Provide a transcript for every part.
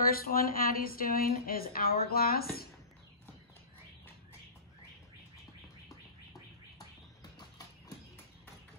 First one Addie's doing is hourglass.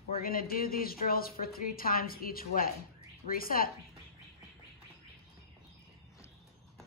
We're gonna do these drills for three times each way. Reset.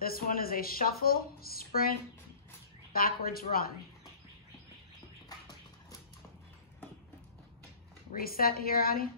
This one is a shuffle, sprint, backwards run. Reset here, Addie.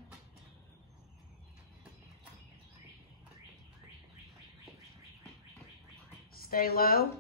Stay low.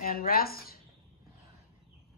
And rest.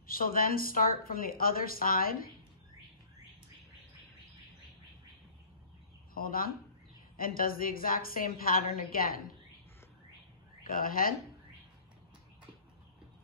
She'll then start from the other side. Hold on. And does the exact same pattern again. Go ahead.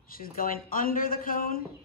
She's going under the cone,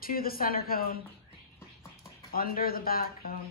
to the center cone, under the back cone.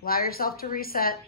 Allow yourself to reset.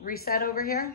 Reset over here.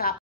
した。